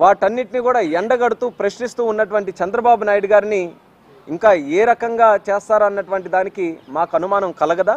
వాటన్నిటిని కూడా ఎండగడుతూ ప్రశ్నిస్తూ ఉన్నటువంటి చంద్రబాబు నాయుడు గారిని ఇంకా ఏ రకంగా చేస్తారన్నటువంటి దానికి మాకు అనుమానం కలగదా?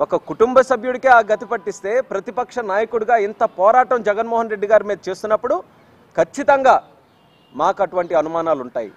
ఒక కుటుంబ సభ్యుడికే ఆ గతి పట్టిస్తే ప్రతిపక్ష నాయకుడిగా ఇంత పోరాటం జగన్మోహన్ రెడ్డి గారి మీద చేస్తున్నప్పుడు ఖచ్చితంగా మాకు అటువంటి అనుమానాలు ఉంటాయి.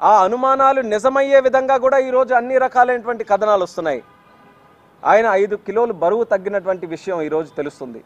ఆ అనుమానాలు నిజమయ్యే విధంగా కూడా ఈరోజు అన్ని రకాలైనటువంటి కథనాలు వస్తున్నాయి. ఆయన ఐదు కిలోలు బరువు తగ్గినటువంటి విషయం ఈరోజు తెలుస్తుంది.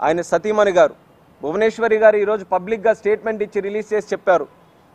ఆయన సతీమణి గారు భువనేశ్వరి గారు ఈరోజు పబ్లిక్గా స్టేట్మెంట్ ఇచ్చి రిలీజ్ చేసి చెప్పారు.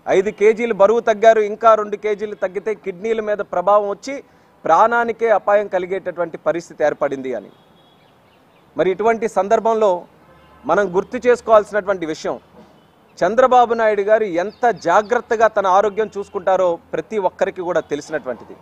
ఐదు కేజీలు బరువు తగ్గారు ఇంకా రెండు కేజీలు తగ్గితే కిడ్నీల మీద ప్రభావం వచ్చి ప్రాణానికే అపాయం కలిగేటటువంటి పరిస్థితి ఏర్పడింది అని. మరి ఇటువంటి సందర్భంలో మనం గుర్తు చేసుకోవాల్సినటువంటి విషయం చంద్రబాబు నాయుడు గారు ఎంత జాగ్రత్తగా తన ఆరోగ్యం చూసుకుంటారో ప్రతి ఒక్కరికి కూడా తెలిసినటువంటిది.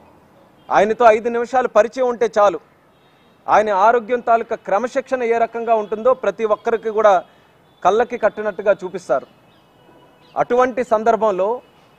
ఆయనతో ఐదు నిమిషాలు పరిచయం ఉంటే చాలు. ఆయన ఆరోగ్యం తాలూకా క్రమశిక్షణ ఏ రకంగా ఉంటుందో ప్రతి ఒక్కరికి కూడా కళ్ళకి కట్టినట్టుగా చూపిస్తారు. అటువంటి సందర్భంలో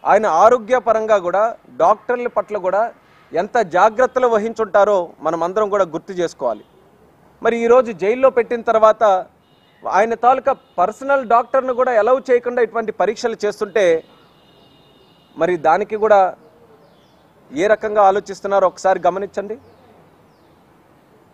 ఆయన ఆరోగ్యపరంగా కూడా డాక్టర్ల పట్ల కూడా ఎంత జాగ్రత్తలు వహించుంటారో మనం అందరం కూడా గుర్తు చేసుకోవాలి. మరి ఈరోజు జైల్లో పెట్టిన తర్వాత ఆయన తాలూకా పర్సనల్ డాక్టర్ను కూడా అలౌ చేయకుండా ఇటువంటి పరీక్షలు చేస్తుంటే మరి దానికి కూడా ఏ రకంగా ఆలోచిస్తున్నారో ఒకసారి గమనించండి.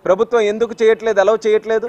ప్రభుత్వం ఎందుకు చేయట్లేదు అలౌ చేయట్లేదు?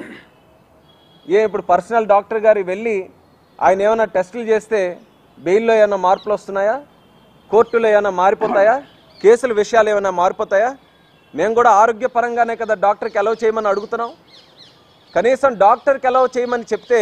ఏ ఇప్పుడు పర్సనల్ డాక్టర్ గారి వెళ్ళి ఆయన ఏమైనా టెస్టులు చేస్తే బెయిల్లో ఏమైనా మార్పులు వస్తున్నాయా? కోర్టులో ఏమైనా మారిపోతాయా? కేసుల విషయాలు ఏమైనా మారిపోతాయా? మేము కూడా ఆరోగ్యపరంగానే కదా డాక్టర్కి అలౌ చేయమని అడుగుతున్నాం. కనీసం డాక్టర్కి అలౌ చేయమని చెప్తే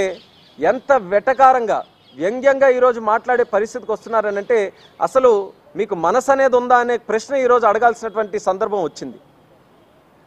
ఎంత వెటకారంగా వ్యంగ్యంగా ఈరోజు మాట్లాడే పరిస్థితికి వస్తున్నారనంటే అసలు మీకు మనసు అనేది ఉందా అనే ప్రశ్న ఈరోజు అడగాల్సినటువంటి సందర్భం వచ్చింది.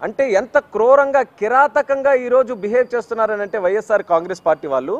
అంటే ఎంత క్రూరంగా కిరాతకంగా ఈరోజు బిహేవ్ చేస్తున్నారని అంటే వైఎస్ఆర్ కాంగ్రెస్ పార్టీ వాళ్ళు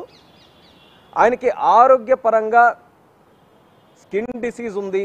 ఆయనకి ఆరోగ్యపరంగా స్కిన్ డిసీజ్ ఉంది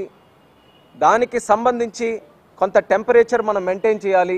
దానికి సంబంధించి కొంత టెంపరేచర్ మనం మెయింటైన్ చేయాలి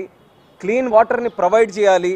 క్లీన్ వాటర్ని ప్రొవైడ్ చేయాలి.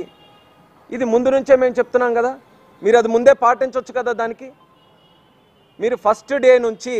ఇది ముందు నుంచే మేము చెప్తున్నాం కదా మీరు అది ముందే పాటించవచ్చు కదా దానికి? మీరు ఫస్ట్ డే నుంచి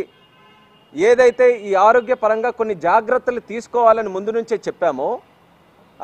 ఏదైతే ఈ ఆరోగ్యపరంగా కొన్ని జాగ్రత్తలు తీసుకోవాలని ముందు నుంచే చెప్పామో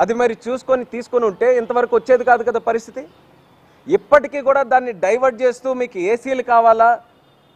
అది మరి చూసుకొని తీసుకొని ఉంటే ఇంతవరకు వచ్చేది కాదు కదా పరిస్థితి? ఇప్పటికీ కూడా దాన్ని డైవర్ట్ చేస్తూ మీకు ఏసీలు కావాలా?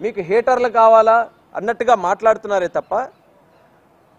మీకు హీటర్లు కావాలా? అన్నట్టుగా మాట్లాడుతున్నారే తప్ప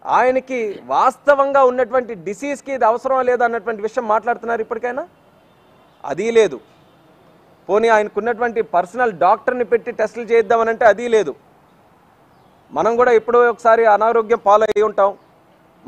ఆయనకి వాస్తవంగా ఉన్నటువంటి డిసీజ్కి ఇది అవసరం లేదు అన్నటువంటి విషయం మాట్లాడుతున్నారు ఇప్పటికైనా? అది లేదు. పోనీ ఆయనకున్నటువంటి పర్సనల్ డాక్టర్ని పెట్టి టెస్టులు చేయిద్దామనంటే అది లేదు. మనం కూడా ఎప్పుడో ఒకసారి అనారోగ్యం పాలయ్యి ఉంటాం.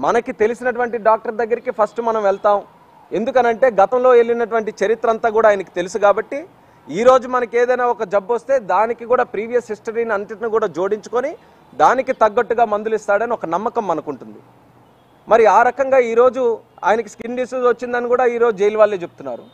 మనకి తెలిసినటువంటి డాక్టర్ దగ్గరికి ఫస్ట్ మనం వెళ్తాం. ఎందుకనంటే గతంలో వెళ్ళినటువంటి చరిత్ర అంతా కూడా ఆయనకి తెలుసు కాబట్టి ఈరోజు మనకి ఏదైనా ఒక జబ్బు వస్తే దానికి కూడా ప్రీవియస్ హిస్టరీని అంతటిని కూడా జోడించుకొని దానికి తగ్గట్టుగా మందులు ఇస్తాడని ఒక నమ్మకం మనకుంటుంది. మరి ఆ రకంగా ఈరోజు ఆయనకి స్కిన్ డిసీజ్ వచ్చిందని కూడా ఈరోజు జైలు వాళ్ళే చెప్తున్నారు.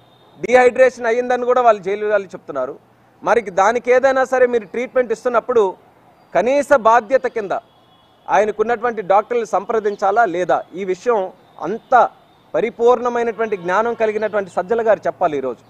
డిహైడ్రేషన్ అయ్యిందని కూడా వాళ్ళు జైలు వాళ్ళు చెప్తున్నారు. మరి దానికి ఏదైనా సరే మీరు ట్రీట్మెంట్ ఇస్తున్నప్పుడు కనీస బాధ్యత కింద ఆయనకున్నటువంటి డాక్టర్లు సంప్రదించాలా లేదా? ఈ విషయం అంత పరిపూర్ణమైనటువంటి జ్ఞానం కలిగినటువంటి సజ్జల గారు చెప్పాలి ఈరోజు.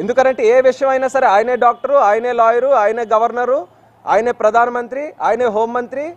ఎందుకంటే ఏ విషయం అయినా సరే ఆయనే డాక్టరు ఆయనే లాయరు ఆయనే గవర్నరు ఆయనే ప్రధానమంత్రి ఆయనే హోంమంత్రి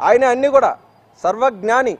ఆయనే అన్నీ కూడా సర్వజ్ఞాని.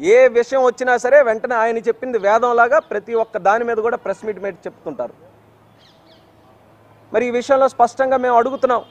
ఏ విషయం వచ్చినా సరే వెంటనే ఆయన చెప్పింది వేదంలాగా ప్రతి ఒక్క దాని మీద కూడా ప్రెస్ మీట్ మీద చెప్తుంటారు. మరి ఈ విషయంలో స్పష్టంగా మేము అడుగుతున్నాం.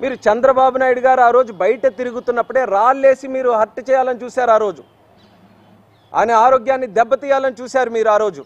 మీరు చంద్రబాబు నాయుడు గారు ఆ రోజు బయట తిరుగుతున్నప్పుడే రాళ్ళేసి మీరు హర్ట్ చేయాలని చూశారు ఆ రోజు. ఆయన ఆరోగ్యాన్ని దెబ్బతీయాలని చూశారు మీరు ఆ రోజు.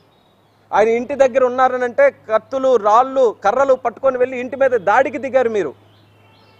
ఆయన ఇంటి దగ్గర ఉన్నారనంటే కత్తులు రాళ్ళు కర్రలు పట్టుకొని వెళ్ళి ఇంటి మీద దాడికి దిగారు మీరు.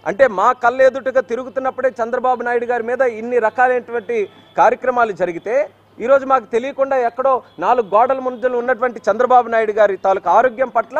అంటే మా కళ్ళెదుటగా తిరుగుతున్నప్పుడే చంద్రబాబు నాయుడు గారి మీద ఇన్ని రకాలైనటువంటి కార్యక్రమాలు జరిగితే ఈరోజు మాకు తెలియకుండా ఎక్కడో నాలుగు గోడల ముందు ఉన్నటువంటి చంద్రబాబు నాయుడు గారి తాలూకు ఆరోగ్యం పట్ల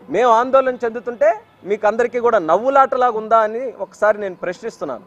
మేము ఆందోళన చెందుతుంటే మీకు అందరికీ కూడా నవ్వులాటలాగా ఉందా అని ఒకసారి నేను ప్రశ్నిస్తున్నాను.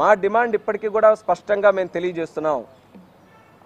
మా డిమాండ్ ఇప్పటికీ కూడా స్పష్టంగా మేము తెలియజేస్తున్నాం.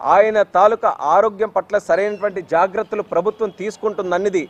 ఆయన తాలూకా ఆరోగ్యం పట్ల సరైనటువంటి జాగ్రత్తలు ప్రభుత్వం తీసుకుంటుందన్నది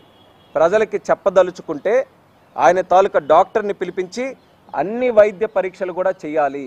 ప్రజలకి చెప్పదలుచుకుంటే ఆయన తాలూకా డాక్టర్ని పిలిపించి అన్ని వైద్య పరీక్షలు కూడా చేయాలి.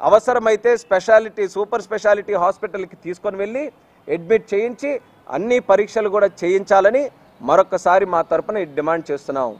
అవసరమైతే స్పెషాలిటీ సూపర్ స్పెషాలిటీ హాస్పిటల్కి తీసుకొని వెళ్ళి అడ్మిట్ చేయించి అన్ని పరీక్షలు కూడా చేయించాలని మరొకసారి మా తరపున డిమాండ్ చేస్తున్నాం.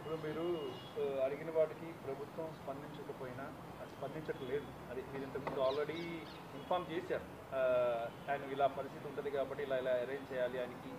ఇప్పుడు మీరు ఆ, అడిగిన వాటికి ప్రభుత్వం స్పందించకపోయినా అది స్పందించట్లేదు. అది మీరు ఇంతకుముందు ఆల్రెడీ ఇన్ఫామ్ చేశారు. ఆ, ఆయన ఇలా పరిస్థితి ఉంటుంది కాబట్టి ఇలా ఇలా అరేంజ్ చేయాలి ఆయనకి.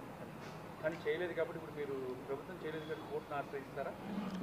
కానీ చేయలేదు కాబట్టి ఇప్పుడు మీరు ప్రభుత్వం చేయలేదు కాబట్టి కోర్టును ఆశ్రయిస్తారా?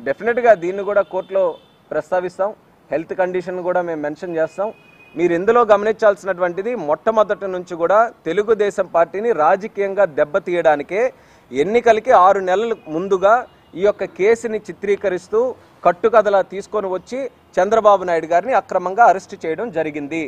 డెఫినెట్గా దీన్ని కూడా కోర్టులో ప్రస్తావిస్తాం. హెల్త్ కండిషన్ కూడా మేము మెన్షన్ చేస్తాం. మీరు ఇందులో గమనించాల్సినటువంటిది మొట్టమొదటి నుంచి కూడా తెలుగుదేశం పార్టీని రాజకీయంగా దెబ్బతీయడానికే ఎన్నికలకి ఆరు నెలల ముందుగా ఈ యొక్క కేసుని చిత్రీకరిస్తూ కట్టుకథలా తీసుకొని వచ్చి చంద్రబాబు నాయుడు గారిని అక్రమంగా అరెస్ట్ చేయడం జరిగింది.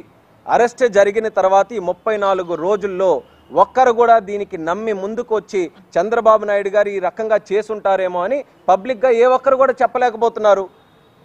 అరెస్ట్ జరిగిన తర్వాత ఈ ముప్పై నాలుగు రోజుల్లో ఒక్కరు కూడా దీనికి నమ్మి ముందుకు వచ్చి చంద్రబాబు నాయుడు గారు ఈ రకంగా చేసుంటారేమో అని పబ్లిక్గా ఏ ఒక్కరు కూడా చెప్పలేకపోతున్నారు.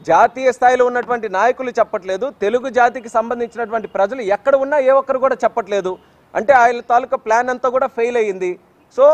జాతీయ స్థాయిలో ఉన్నటువంటి నాయకులు చెప్పట్లేదు. తెలుగు జాతికి సంబంధించినటువంటి ప్రజలు ఎక్కడ ఉన్నా ఏ ఒక్కరు కూడా చెప్పట్లేదు. అంటే ఆయన తాలూకా ప్లాన్ అంతా కూడా ఫెయిల్ అయ్యింది. సో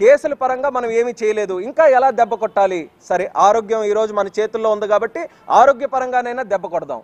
కేసుల పరంగా మనం ఏమీ చేయలేదు. ఇంకా ఎలా దెబ్బ కొట్టాలి? సరే ఆరోగ్యం ఈరోజు మన చేతుల్లో ఉంది కాబట్టి ఆరోగ్యపరంగానైనా దెబ్బ కొడదాం.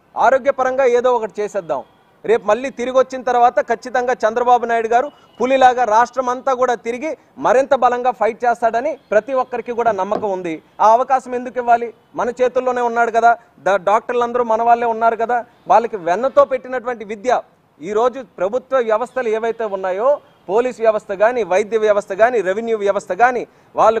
ఆరోగ్యపరంగా ఏదో ఒకటి చేసేద్దాం. రేపు మళ్ళీ తిరిగి వచ్చిన తర్వాత ఖచ్చితంగా చంద్రబాబు నాయుడు గారు పులిలాగా రాష్ట్రం అంతా కూడా తిరిగి మరింత బలంగా ఫైట్ చేస్తాడని ప్రతి ఒక్కరికి కూడా నమ్మకం ఉంది. ఆ అవకాశం ఎందుకు ఇవ్వాలి? మన చేతుల్లోనే ఉన్నాడు కదా. డాక్టర్లు డాక్టర్లందరూ మన వాళ్ళే ఉన్నారు కదా. వాళ్ళకి వెన్నతో పెట్టినటువంటి విద్య ఈరోజు ప్రభుత్వ వ్యవస్థలు ఏవైతే ఉన్నాయో పోలీస్ వ్యవస్థ కానీ వైద్య వ్యవస్థ కానీ రెవెన్యూ వ్యవస్థ కానీ వాళ్ళు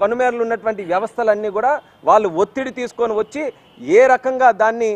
కనుమేరలు ఉన్నటువంటి వ్యవస్థలన్నీ కూడా వాళ్ళు ఒత్తిడి తీసుకొని వచ్చి ఏ రకంగా దాన్ని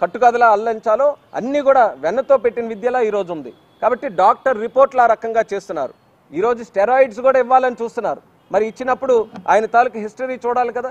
కట్టుకథలా అల్లించాలో అన్నీ కూడా వెన్నతో పెట్టిన విద్యలా ఈరోజు ఉంది. కాబట్టి డాక్టర్ రిపోర్ట్లు ఆ రకంగా చేస్తున్నారు. ఈరోజు స్టెరాయిడ్స్ కూడా ఇవ్వాలని చూస్తున్నారు. మరి ఇచ్చినప్పుడు ఆయన తాలూకు హిస్టరీ చూడాలి కదా?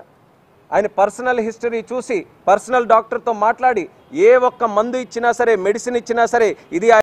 ఆయన పర్సనల్ హిస్టరీ చూసి పర్సనల్ డాక్టర్తో మాట్లాడి ఏ ఒక్క మందు ఇచ్చినా సరే మెడిసిన్ ఇచ్చినా సరే ఇది